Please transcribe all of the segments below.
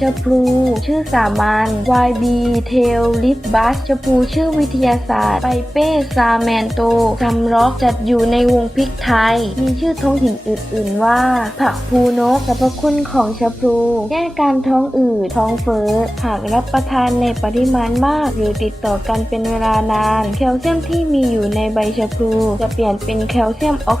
ชพลูชื่อสามัญ YB Tail Lip Brush ชพลูชื่อวิทยาศาสตร์ ไปเป้ซาแมนโตซัมร็อกจัดอยู่ในวงพริกไทย มีชื่อท้องถิ่นอื่น ๆ ว่า ผักพูนกสรรพคุณของชพลูแก้การท้องอืดท้องเฟ้อหากรับประทานในปริมาณมาก หรือติดต่อกันเป็นเวลานาน แคลเซียมที่มีอยู่ในใบชะพลูจะเปลี่ยนเป็นแคลเซียมออก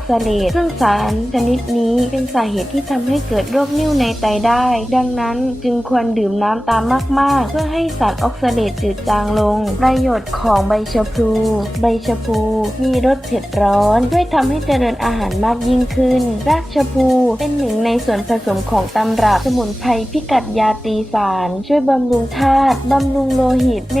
ซาเลตซึ่งสารชนิดนี้เป็นสาเหตุที่ทำให้เกิดโรคนิ่วในไตได้ ดังนั้นจึงควรดื่มน้ำตามมาก ๆ เพื่อให้สารออกซาเลตจืดจางลง ประโยชน์ของใบชะพลู ใบชะพลูมีรสเผ็ดร้อน ช่วยทำให้เจริญอาหารมากยิ่งขึ้น รากชะพลูเป็นหนึ่งในส่วนผสมของตำรับสมุนไพรพิกัดยาตีสาร ช่วยบำรุงธาตุบำรุงโลหิต เม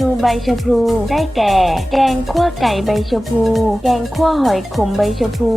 นูใบชะพลูได้แก่ แกงคั่วไก่ใบชะพลู แกงคั่วหอยขมใบชะพลู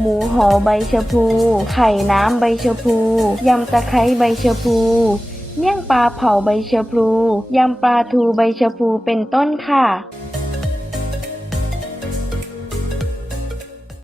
หมูหอใบชะพลูไข่น้ำใบชะพลูยำตะไคร้ใบชะพลู เมี่ยงปลาเผาใบชะพลูยำปลาทูใบชะพลูเป็นต้นค่ะ